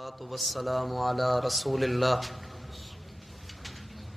والسلام على رسول الله.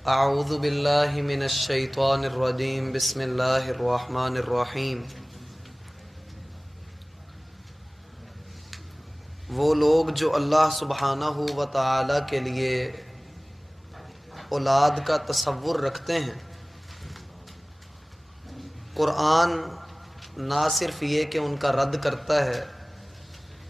أعوذ بالله من الشيطان الرجيم. بسم الله الرحمن الرحيم. وہ لوگ جو اللہ سبحانہ و تعالی کے لیے اولاد کا تصور رکھتے ہیں، قرآن نہ صرف یہ کہ ان کا رد کرتا ہے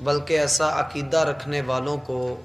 بلکہ ایسا عقیدہ رکھنے والوں کو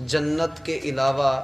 جنت کے علاوہ،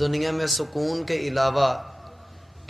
دنیا میں سکون کے علاوہ،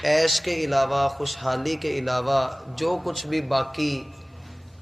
عیش کے علاوہ، خوشحالی کے علاوہ جو کچھ بھی باقی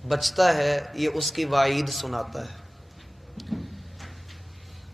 بچتا ہے، یہ اس کی وعید سناتا ہے۔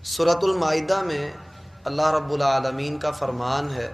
صورت المائدہ میں اللہ رب العالمین کا فرمان ہے،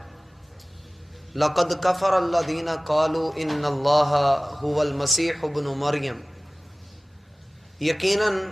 لقد کفر اللہ دینہ کالو ان اللہ هو المسیح ابن مریم۔ یقیناً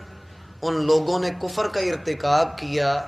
ان لوگوں نے کفر کا ارتکاب کیا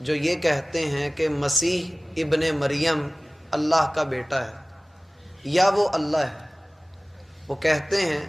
جو یہ کہتے ہیں کہ مسیح ابن مریم اللہ کا بیٹا ہے، یا وہ اللہ ہے۔ وہ کہتے ہیں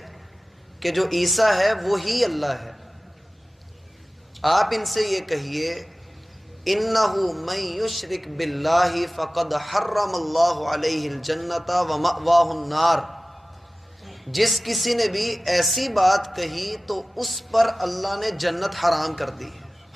کہ جو عیسیٰ ہے، وہی اللہ ہے۔ آپ ان سے یہ کہیے، انہو جس کسی نے بھی ایسی بات کہی تو اس پر اللہ نے جنت حرام کر دی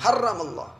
حرم اللہ،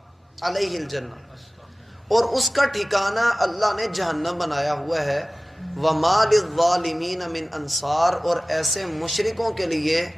علیہ الجنت اور اس کا ٹھکانہ اللہ نے جہنم بنایا ہوا ہے۔ وَمَا لِلظَّالِمِينَ مِنْ انصار اور ایسے مشرکوں کے لیے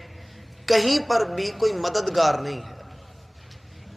کہیں پر بھی کوئی مددگار نہیں ہے۔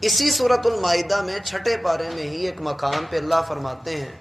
اسی صورت المائدہ میں چھٹے پارے میں ہی ایک مقام پہ اللہ فرماتے ہیں۔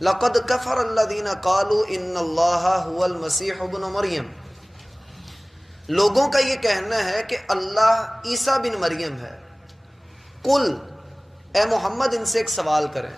لقد کفر الذین قالوا ان اللہ هو المسیح ابن مریم لوگوں کا یہ کہنا ہے کہ اللہ عیسیٰ بن مریم ہے۔ کل اے محمد، ان سے ایک سوال کریں۔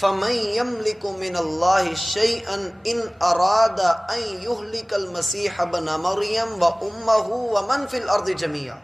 فَمَن يَمْلِكُ مِنَ اللَّهِ شَيْئًا إِنْ أَرَادَ أَن يُهْلِكَ الْمَسِيحَ بْنَ مَرْيَمْ وَأُمَّهُ وَمَنْ فِي الْأَرْضِ جَمِيعًا۔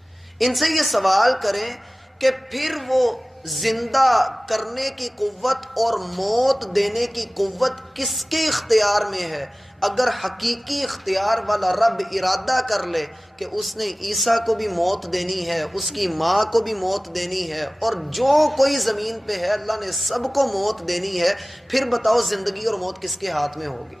ان سے یہ سوال کریں کہ پھر وہ زندہ کرنے کی قوت اور موت دینے کی قوت کس کے اختیار میں ہے؟ اگر حقیقی اختیار والا رب ارادہ کر لے کہ اس نے عیسیٰ کو بھی موت دینی ہے، اس کی ماں کو بھی موت دینی ہے، اور جو کوئی زمین پہ ہے، اللہ نے سب کو موت دینی ہے، پھر بتاؤ زندگی اور موت کس کے ہاتھ میں ہوگی؟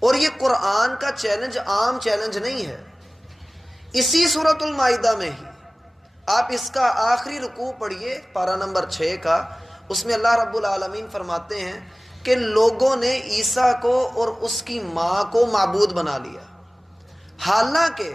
اور یہ قرآن کا چیلنج عام چیلنج نہیں ہے۔ اسی صورت المائدہ میں ہی آپ اس کا آخری رکوع پڑھیے پارا نمبر چھ کا، اس میں اللہ رب العالمین فرماتے ہیں کہ لوگوں نے عیسیٰ کو اور اس کی ماں کو معبود بنا لیا۔ حالانکہ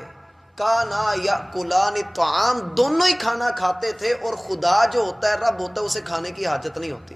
کانا یا کلان تعام دونوں ہی کھانا کھاتے تھے اور خدا جو ہوتا ہے، رب ہوتا ہے، اسے کھانے کی حاجت نہیں ہوتی۔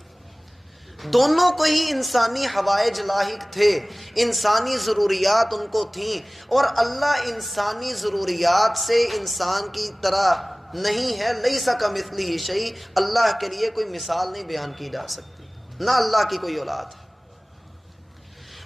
دونوں کو ہی انسانی ہوائج لاحق تھے، انسانی ضروریات ان کو تھیں۔ اور اللہ انسانی ضروریات سے انسان کی طرح نہیں ہے لئی سکا مثلی ہی شہی اللہ کے لیے کوئی مثال نہیں بیان کی جا سکتی۔ نہ اللہ کی کوئی اولاد ہے۔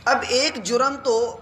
اب ایک جرم تو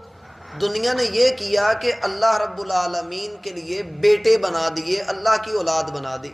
دنیا نے یہ کیا کہ اللہ رب العالمین کے لیے بیٹے بنا دیے، اللہ کی اولاد بنا دی۔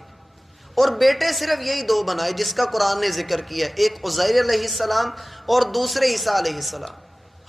اور بیٹے صرف یہی دو بنائے جس کا قرآن نے ذکر کیا ایک عزیر علیہ السلام اور دوسرے عیسیٰ علیہ السلام۔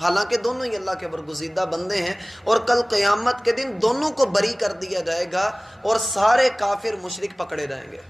حالانکہ دونوں ہی اللہ کے برگزیدہ بندے ہیں اور کل قیامت کے دن دونوں کو بری کر دیا جائے گا اور سارے کافر مشرق پکڑے جائیں گے۔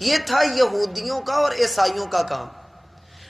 یہ تھا یہودیوں کا اور عیسائیوں کا کام۔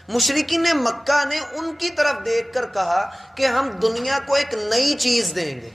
مشرقین مکہ نے ان کی طرف دیکھ کر کہا کہ ہم دنیا کو ایک نئی چیز دیں گے۔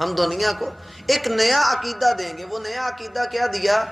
ہم دنیا کو ایک نیا عقیدہ دیں گے۔ وہ نیا عقیدہ کیا دیا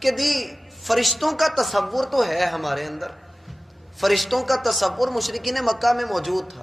کہ دی، فرشتوں کا تصور تو ہے ہمارے اندر۔ فرشتوں کا تصور مشرقین مکہ میں موجود تھا۔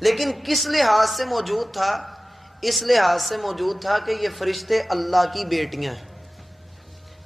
لیکن کس لحاظ سے موجود تھا؟ اس لحاظ سے موجود تھا کہ یہ فرشتے اللہ کی بیٹیاں ہیں۔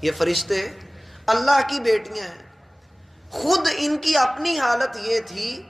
یہ فرشتے اللہ کی بیٹیاں ہیں۔ خود ان کی اپنی حالت یہ تھی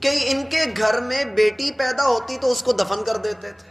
کہ ان کے گھر میں بیٹی پیدا ہوتی تو اس کو دفن کر دیتے تھے،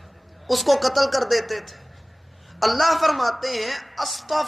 اس کو قتل کر دیتے تھے۔ اللہ فرماتے ہیں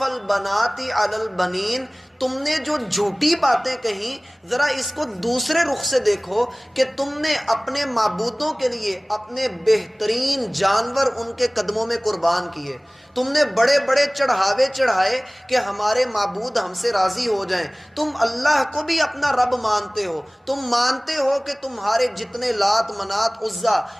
البناتی البنین تم نے جو جھوٹی باتیں کہیں، ذرا اس کو دوسرے رخ سے دیکھو کہ تم نے اپنے معبودوں کے لیے اپنے بہترین جانور ان کے قدموں میں قربان کیے۔ تم نے بڑے بڑے چڑھاوے چڑھائے کہ ہمارے معبود ہم سے راضی ہو جائیں۔ تم اللہ کو بھی اپنا رب مانتے ہو۔ تم مانتے ہو کہ تمہارے جتنے لات، منات، عزا،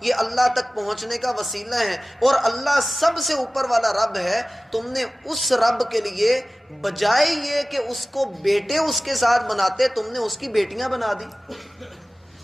یہ اللہ تک پہنچنے کا وسیلہ ہیں اور اللہ سب سے اوپر والا رب ہے۔ تم نے اس رب کے لیے بجائے یہ کہ اس کو بیٹے اس کے ساتھ بناتے، تم نے اس کی بیٹیاں بنا دی۔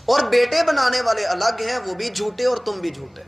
اور بیٹے بنانے والے الگ ہیں، وہ بھی جھوٹے اور تم بھی جھوٹے۔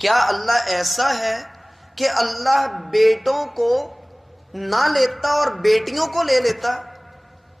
کیا اللہ ایسا ہے کہ اللہ بیٹوں کو نہ لیتا اور بیٹیوں کو لے لیتا؟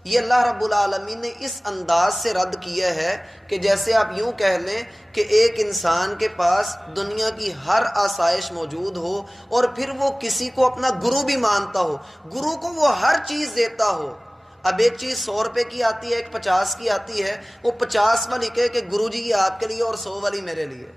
یہ اللہ رب العالمین نے اس انداز سے رد کیا ہے کہ جیسے آپ یوں کہہ لیں کہ ایک انسان کے پاس دنیا کی ہر آسائش موجود ہو اور پھر وہ کسی کو اپنا گرو بھی مانتا ہو، گرو کو وہ ہر چیز دیتا ہو۔ اب ایک چیز سو روپے کی آتی ہے، ایک پچاس کی آتی ہے، وہ پچاس والی کہے کہ گرو جی یہ آپ کے لیے اور سو والی میرے لیے۔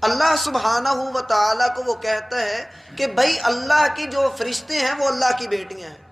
اللہ سبحانہ و تعالیٰ کو وہ کہتا ہے کہ بھائی اللہ کی جو فرشتے ہیں وہ اللہ کی بیٹیاں ہیں۔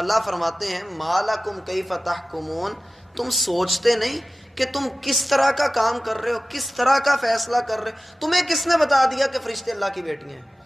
اللہ فرماتے ہیں مالا کم کئی فتح کمون تم سوچتے نہیں کہ تم کس طرح کا کام کر رہے ہو، کس طرح کا فیصلہ کر رہے ہو۔ تمہیں کس نے بتا دیا کہ فرشتے اللہ کی بیٹیاں ہیں؟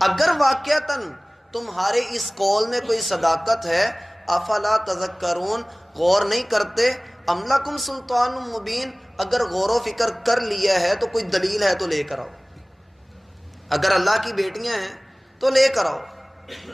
اگر واقعتاً تمہارے اس قول میں کوئی صداقت ہے، افلا تذکرون؟ غور نہیں کرتے۔ املا کم سلطان مبین؟ اگر غور و فکر کر لیا ہے تو کوئی دلیل ہے تو لے کر آؤ۔ اگر اللہ کی بیٹیاں ہیں تو لے کر آؤ۔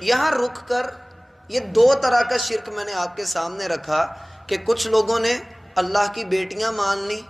یہاں رک کر یہ دو طرح کا شرک میں نے آپ کے سامنے رکھا کہ کچھ لوگوں نے اللہ کی بیٹیاں مان لی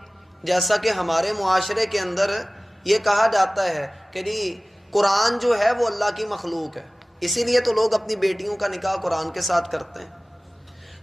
جیسا کہ ہمارے معاشرے کے اندر یہ کہا جاتا ہے کہ جی قرآن جو ہے وہ اللہ کی مخلوق ہے۔ اسی لیے تو لوگ اپنی بیٹیوں کا نکاح قرآن کے ساتھ کرتے ہیں۔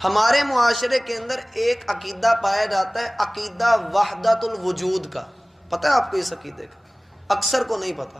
ہمارے معاشرے کے اندر ایک عقیدہ پایا جاتا ہے، عقیدہ وحدت الوجود کا۔ پتہ ہے آپ کو اس عقیدے کا؟ اکثر کو نہیں پتا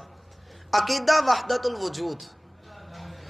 عقیدہ وحدت الوجود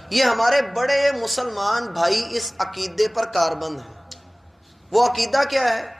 یہ ہمارے بڑے مسلمان بھائی اس عقیدے پر کاربند ہیں۔ وہ عقیدہ کیا ہے؟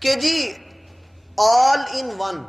کہ جی آل ان ون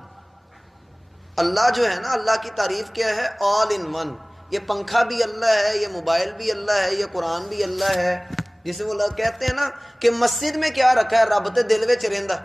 اللہ جو ہے نا، اللہ کی تعریف کیا ہے؟ آل ان ون یہ پنکھا بھی اللہ ہے، یہ موبائل بھی اللہ ہے، یہ قرآن بھی اللہ ہے۔ جسے وہ لوگ کہتے ہیں نا کہ مسجد میں کیا رکھا ہے؟ رب تے دل میں چرندہ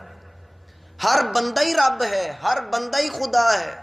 ہر بندہ ہی رب ہے، ہر بندہ ہی خدا ہے۔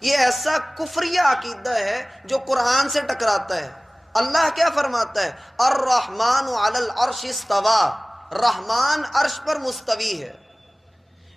یہ ایسا کفریہ عقیدہ ہے جو قرآن سے ٹکراتا ہے۔ اللہ کیا فرماتا ہے؟ الرحمن علی العرش استوا رحمان عرش پر مستوی ہے۔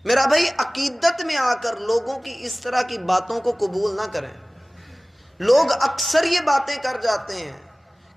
میرا بھائی، عقیدت میں آ کر لوگوں کی اس طرح کی باتوں کو قبول نہ کریں۔ لوگ اکثر یہ باتیں کر جاتے ہیں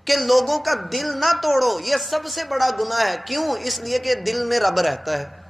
کہ لوگوں کا دل نہ توڑو، یہ سب سے بڑا گناہ ہے۔ کیوں؟ اس لیے کہ دل میں رب رہتا ہے۔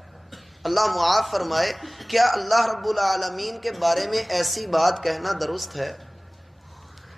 اللہ معاف فرمائے، کیا اللہ رب العالمین کے بارے میں ایسی بات کہنا درست ہے؟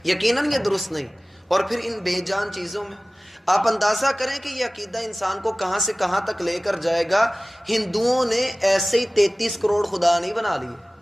یقیناً یہ درست نہیں۔ اور پھر ان بے جان چیزوں میں۔ آپ اندازہ کریں کہ یہ عقیدہ انسان کو کہاں سے کہاں تک لے کر جائے گا۔ ہندوؤں نے ایسے ہی تینتیس کروڑ خدا نہیں بنا لیے۔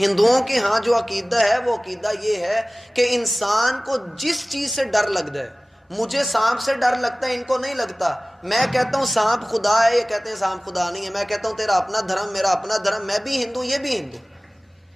ہندوؤں کے ہاں جو عقیدہ ہے، وہ عقیدہ یہ ہے کہ انسان کو جس چیز سے ڈر لگ جائے، مجھے سانپ سے ڈر لگتا ہے، ان کو نہیں لگتا۔ میں کہتا ہوں سانپ خدا ہے، یہ کہتے ہیں سانپ خدا نہیں ہے۔ میں کہتا ہوں تیرا اپنا دھرم، میرا اپنا دھرم، میں بھی ہندو، یہ بھی ہندو۔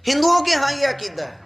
ہندوؤں کے ہاں یہ عقیدہ ہے۔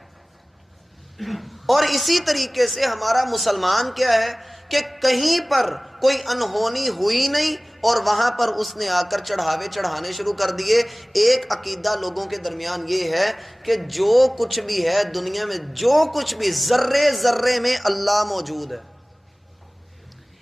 اور اسی طریقے سے ہمارا مسلمان کیا ہے کہ کہیں پر کوئی انہونی ہوئی نہیں اور وہاں پر اس نے آ کر چڑھاوے چڑھانے شروع کر دیے۔ ایک عقیدہ لوگوں کے درمیان یہ ہے کہ جو کچھ بھی ہے دنیا میں، جو کچھ بھی ذرے ذرے میں اللہ موجود ہے۔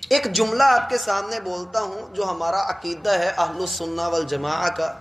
ایک جملہ آپ کے سامنے بولتا ہوں جو ہمارا عقیدہ ہے اہل السنہ والجماع کا۔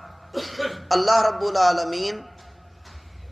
اللہ رب العالمین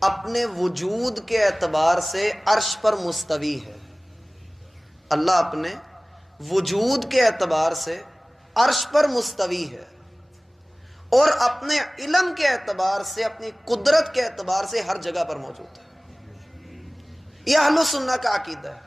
اپنے وجود کے اعتبار سے عرش پر مستوی ہے۔ اللہ اپنے وجود کے اعتبار سے عرش پر مستوی ہے اور اپنے علم کے اعتبار سے، اپنی قدرت کے اعتبار سے ہر جگہ پر موجود ہے۔ یہ اہل سننا کا عقیدہ ہے۔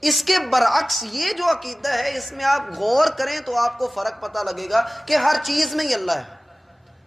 اس کے برعکس یہ جو عقیدہ ہے، اس میں آپ غور کریں تو آپ کو فرق پتہ لگے گا کہ ہر چیز میں ہی اللہ ہے۔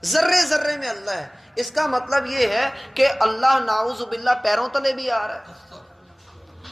ذرے ذرے میں اللہ ہے۔ اس کا مطلب یہ ہے کہ اللہ ناؤز باللہ پیروں تلے بھی آ رہا ہے۔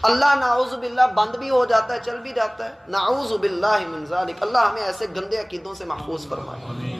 اللہ ناؤز باللہ بند بھی ہو جاتا ہے، چل بھی جاتا ہے۔ ناؤز باللہ من ذالک۔ اللہ ہمیں ایسے گندے عقیدوں سے محفوظ فرمائے۔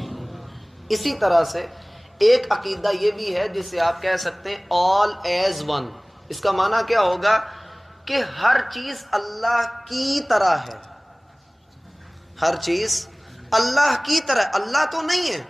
اسی طرح سے ایک عقیدہ یہ بھی ہے جسے آپ کہہ سکتے ہیں آل ایز ون اس کا معنی کیا ہوگا کہ ہر چیز اللہ کی طرح ہے۔ ہر چیز اللہ کی طرح اللہ تو نہیں ہے،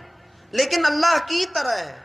لیکن اللہ کی طرح ہے۔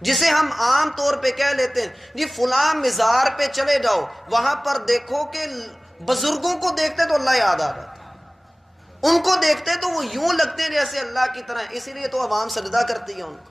جسے ہم عام طور پہ کہہ لیتے ہیں جی فلاں مزار پہ چلے جاؤ، وہاں پر دیکھو کہ بزرگوں کو دیکھتے تو اللہ یاد آ رہا تھا ان کو دیکھتے تو وہ یوں لگتے جیسے اللہ کی طرح، اسی لیے تو عوام سجدہ کرتی ہے ان کو۔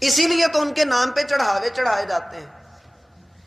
اسی لیے تو ان کے نام پہ چڑھاوے چڑھائے جاتے ہیں۔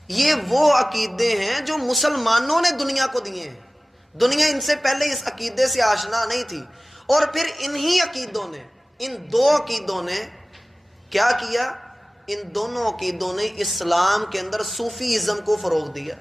یہ وہ عقیدے ہیں جو مسلمانوں نے دنیا کو دیے ہیں۔ دنیا ان سے پہلے اس عقیدے سے آشنا نہیں تھی۔ اور پھر انہی عقیدوں نے، ان دو عقیدوں نے کیا کیا؟ ان دونوں عقیدوں نے اسلام کے اندر صوفی ازم کو فروغ دیا۔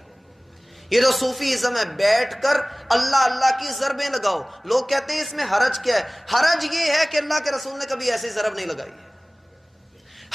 یہ جو صوفی ازم ہے، بیٹھ کر اللہ اللہ کی ضربیں لگاؤ۔ لوگ کہتے ہیں اس میں حرج کیا ہے؟ حرج یہ ہے کہ اللہ کے رسول نے کبھی ایسی ضرب نہیں لگائی۔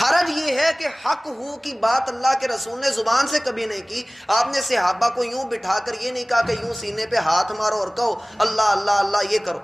حرج یہ ہے کہ حق ہو کی بات اللہ کے رسول نے زبان سے کبھی نہیں کی۔ آپ نے صحابہ کو یوں بٹھا کر یہ نہیں کہا کہ یوں سینے پہ ہاتھ مارو اور کہو اللہ اللہ اللہ یہ کرو۔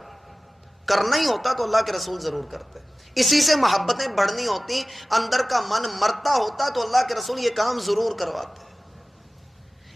کرنا ہی ہوتا تو اللہ کے رسول ضرور کرتے۔ اسی سے محبتیں بڑھنی ہوتی، اندر کا من مرتا ہوتا تو اللہ کے رسول یہ کام ضرور کرواتے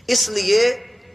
اس لیے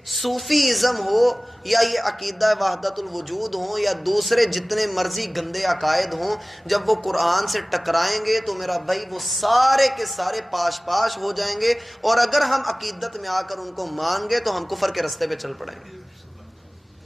صوفی ازم ہو یا یہ عقیدہ وحدت الوجود ہوں یا دوسرے جتنے مرضی گندے عقائد ہوں، جب وہ قرآن سے ٹکرائیں گے تو میرا بھائی وہ سارے کے سارے پاش پاش ہو جائیں گے اور اگر ہم عقیدت میں آ کر ان کو مان گے تو ہم کفر کے رستے پہ چل پڑیں گے۔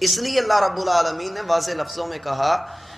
اس لیے اللہ رب العالمین نے واضح لفظوں میں کہا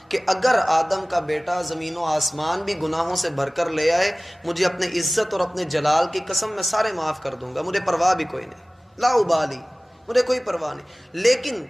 کہ اگر آدم کا بیٹا زمین و آسمان بھی گناہوں سے بھر کر لے آئے مجھے اپنے عزت اور اپنے جلال کی قسم میں سارے معاف کر دوں گا مجھے پرواہ بھی کوئی نہیں۔ لا ابالی مجھے کوئی پرواہ نہیں۔ لیکن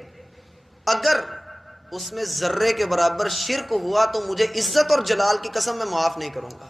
اگر اس میں ذرے کے برابر شرک ہوا تو مجھے عزت اور جلال کی قسم میں معاف نہیں کروں گا۔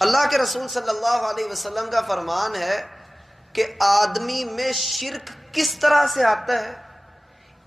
اللہ۔ کے رسول صلی اللہ علیہ وسلم کا فرمان ہے کہ آدمی میں شرک کس طرح سے آتا ہے؟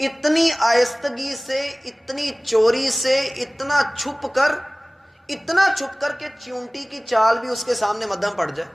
اتنی آہستگی سے، اتنی چوری سے، اتنا چھپ کر، اتنا چھپ کر کہ چونٹی کی چال بھی اس کے سامنے مدھم پڑ جائے۔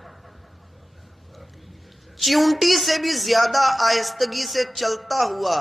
چونٹی سے بھی زیادہ آہستگی سے چلتا ہوا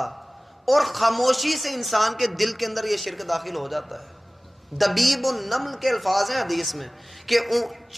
اور خاموشی سے انسان کے دل کے اندر یہ شرک داخل ہو جاتا ہے۔ دبیب النمل کے الفاظ ہیں حدیث میں کہ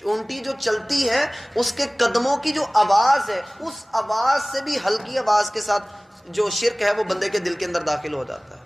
اونٹی جو چلتی ہے، اس کے قدموں کی جو آواز ہے، اس آواز سے بھی ہلکی آواز کے ساتھ جو شرک ہے وہ بندے کے دل کے اندر داخل ہو جاتا ہے۔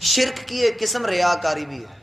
شرک کی ایک قسم ریاکاری بھی ہے۔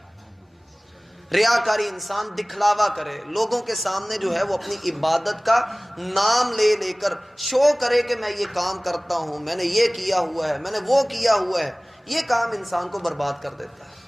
ریاکاری انسان دکھلاوا کرے، لوگوں کے سامنے جو ہے وہ اپنی عبادت کا نام لے لے کر شو کرے کہ میں یہ کام کرتا ہوں، میں نے یہ کیا ہوا ہے، میں نے وہ کیا ہوا ہے۔ یہ کام انسان کو برباد کر دیتا ہے۔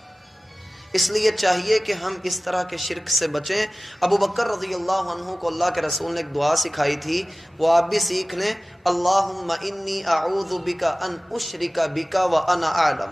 اس لیے چاہیے کہ ہم اس طرح کے شرک سے بچیں۔ ابو بکر رضی اللہ عنہ کو اللہ کے رسول نے ایک دعا سکھائی تھی، وہ آپ بھی سیکھ لیں۔ اللہم انی اعوذ بکا ان اشرک بکا و انا اعلم۔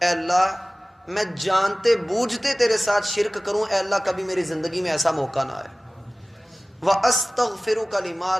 اے اللہ، میں جانتے بوجھتے تیرے ساتھ شرک کروں، اے اللہ، کبھی میری زندگی میں ایسا موقع نہ آئے۔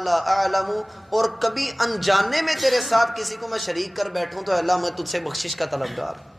لا اعلم، اور کبھی انجانے میں تیرے ساتھ کسی کو میں شریک کر بیٹھوں تو اللہ، میں تجھ سے بخشش کا طلبگار ہوں۔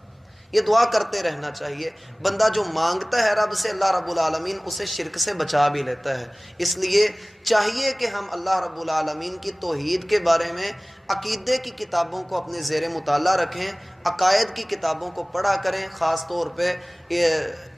یہ دعا کرتے رہنا چاہیے۔ بندہ جو مانگتا ہے رب سے، اللہ رب العالمین اسے شرک سے بچا بھی لیتا ہے۔ اس لیے چاہیے کہ ہم اللہ رب العالمین کی توحید کے بارے میں عقیدے کی کتابوں کو اپنے زیر مطالعہ رکھیں، عقائد کی کتابوں کو پڑھا کریں۔ خاص طور پہ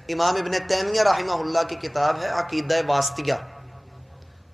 امام ابن تیمیہ رحمہ اللہ کی کتاب ہے، عقیدہ واسطیہ۔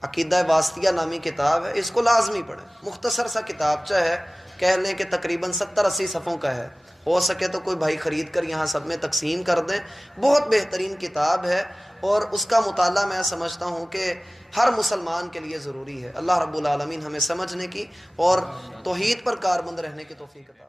عقیدہ واسطیہ نامی کتاب ہے، اس کو لازمی پڑھیں۔ مختصر سا کتاب چاہے، کہہ لیں کہ تقریباً ستر اسی صفوں کا ہے۔ ہو سکے تو کوئی بھائی خرید کر یہاں سب میں تقسیم کر دیں۔ بہت بہترین کتاب ہے اور اس کا مطالعہ میں سمجھتا ہوں کہ ہر مسلمان کے لیے ضروری ہے۔ اللہ رب العالمین ہمیں سمجھنے کی اور توحید پر کاربند رہنے کی توفیق عطا